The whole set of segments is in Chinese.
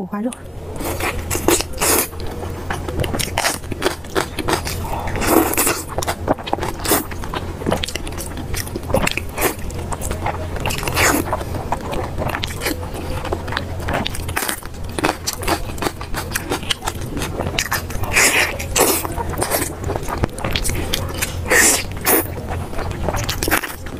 五花肉。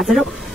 把子肉。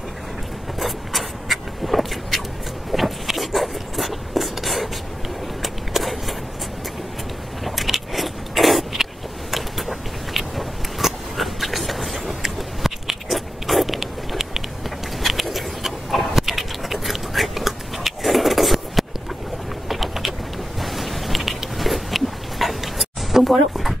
锅包肉。